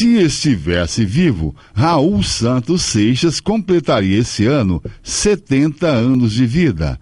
Se estivesse vivo, Raul Santos Seixas completaria esse ano 70 anos de vida.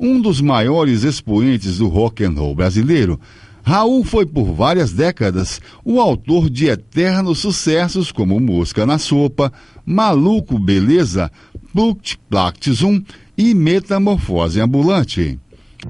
Um dos maiores expoentes do rock and roll brasileiro, Raul foi por várias décadas o autor de eternos sucessos como Música na Sopa, Maluco Beleza, Pluct Plact Zoom e Metamorfose Ambulante.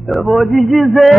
Eu vou te dizer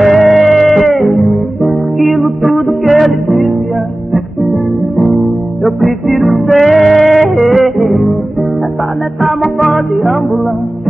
aquilo tudo que ele dizia. Eu prefiro ser essa metamorfose ambulante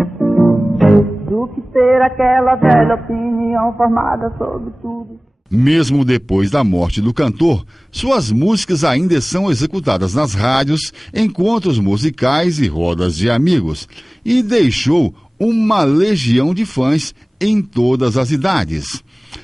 do que ter aquela velha opinião formada sobre tudo. Mesmo depois da morte do cantor, suas músicas ainda são executadas nas rádios, encontros musicais e rodas de amigos, e deixou uma legião de fãs em todas as idades.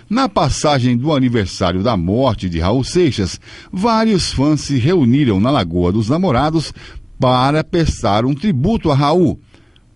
Na passagem do aniversário da morte de Raul Seixas, vários fãs se reuniram na Lagoa dos Namorados para prestar um tributo a Raul.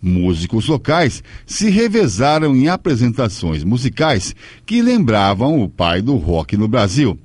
Músicos locais se revezaram em apresentações musicais que lembravam o pai do rock no Brasil.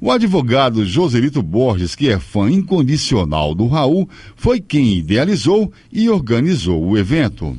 O advogado Joselito Borges, que é fã incondicional do Raul, foi quem idealizou e organizou o evento.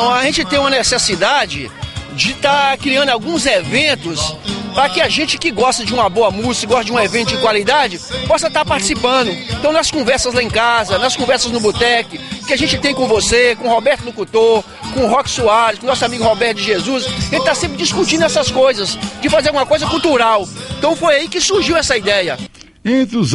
Então, a gente tem uma necessidade de estar tá criando alguns eventos para que a gente que gosta de uma boa música, gosta de um evento de qualidade, possa estar tá participando. Então, nas conversas lá em casa, nas conversas no boteque, que a gente tem com você, com Roberto Locutor, com o Rock Soares, com nosso amigo Roberto de Jesus, ele está sempre discutindo essas coisas, de fazer alguma coisa cultural. Então, foi aí que surgiu essa ideia. Entre os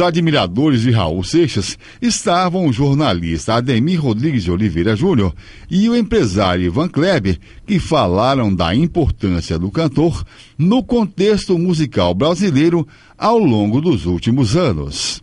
admiradores de Raul Seixas estavam o jornalista Ademir Rodrigues de Oliveira Júnior e o empresário Ivan Kleber, que falaram da importância do cantor no contexto musical brasileiro ao longo dos últimos anos.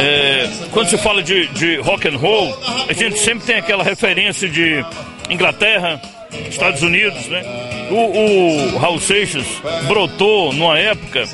É, quando se fala de, de rock and roll, a gente sempre tem aquela referência de Inglaterra, Estados Unidos, né? O, o Raul Seixas brotou numa época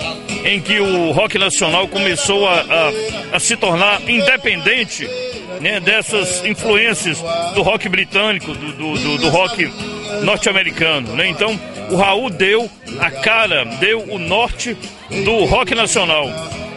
em que o rock nacional começou a, a, a se tornar independente né, dessas influências do rock britânico, do, do, do, do rock norte-americano. Né? Então, o Raul deu a cara, deu o norte do rock nacional.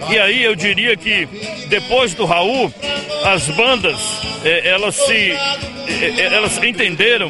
E aí eu diria que depois do Raul, as bandas eh, elas se eh, elas entenderam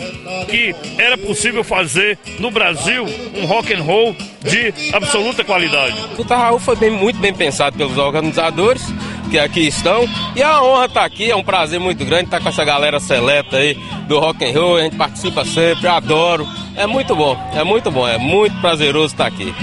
que era possível fazer no Brasil um rock and roll de absoluta qualidade. O Raul foi bem, muito bem pensado pelos organizadores que aqui estão e é uma honra estar aqui, é um prazer muito grande estar com essa galera seleta aí do rock and roll, a gente participa sempre, adoro, é muito bom, é muito bom, é muito prazeroso estar aqui.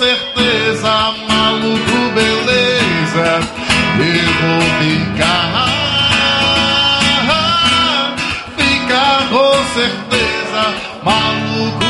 Certeza, maluco, beleza. Eu vou ficar, ficar com certeza, maluco.